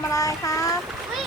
ำอะไรครับเฮ้ย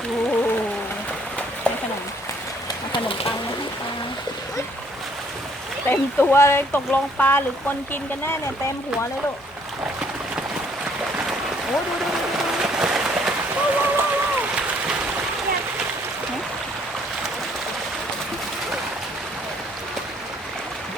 โอ้ให้ขนมเอาขนมปังมาให้ปลาเต็มตัวเลยตกลงปลาหรือคนกินกันแน่เนี่ยเต็มหัวเลยลูกโอ้ดูดูดูดูว้าวว้าวว้าวว้าวฮะ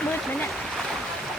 มืดไหมเนี่ย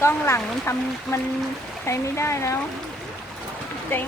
กล้องหลังมันทำมันใช้ไม่ได้แล้วเจ๋ง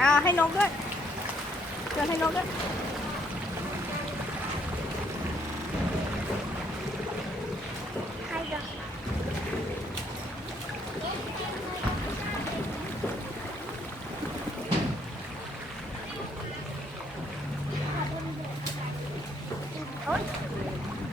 อ่าให้นกด้วยเชิญให้นกด้วยใครจะเฮ้ย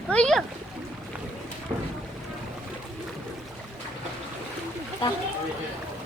เฮ้ยอะ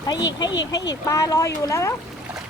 ให้อีกให้อีกให้อีกปลารออยู่แล้วแล้ว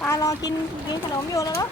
ปลารอกินกินขนมอยู่แล้วแล้ว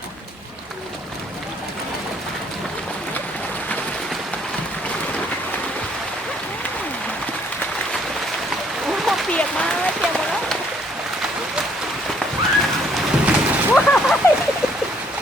โอ้เปียกมาเปียกหมดแล้ว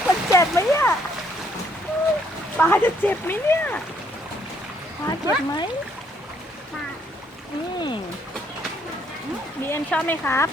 มันเจ็บไหมเนี่ยปลาจะเจ็บไหมเนี่ย ปลาเจ็บไหมมาอืมบีเอ็มชอบไหมครับ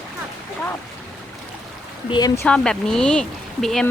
ชอบบีเอ็มชอบแบบนี้บีเอ็ม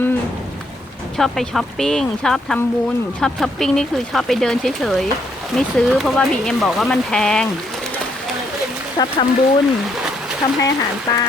ชอบไปช้อปปิ้งชอบทำบุญชอบช้อปปิ้งนี่คือชอบไปเดินเฉยๆไม่ซื้อเพราะว่าบีเอ็มบอกว่ามันแพง ชอบทำบุญชอบให้อาหารปลา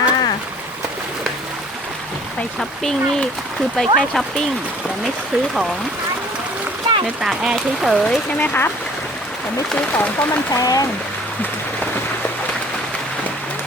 ไปช้อปปิ้งนี่คือไปแค่ช้อปปิ้งแต่ไม่ซื้อของได้ในตากแอร์เฉยๆใช่ไหมครับ แต่ไม่ซื้อของเพราะมันแพง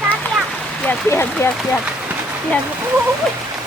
จ้าเปียกเปียกเปียกเปียกเปียกเปียกโอ้ยเปียกเปียก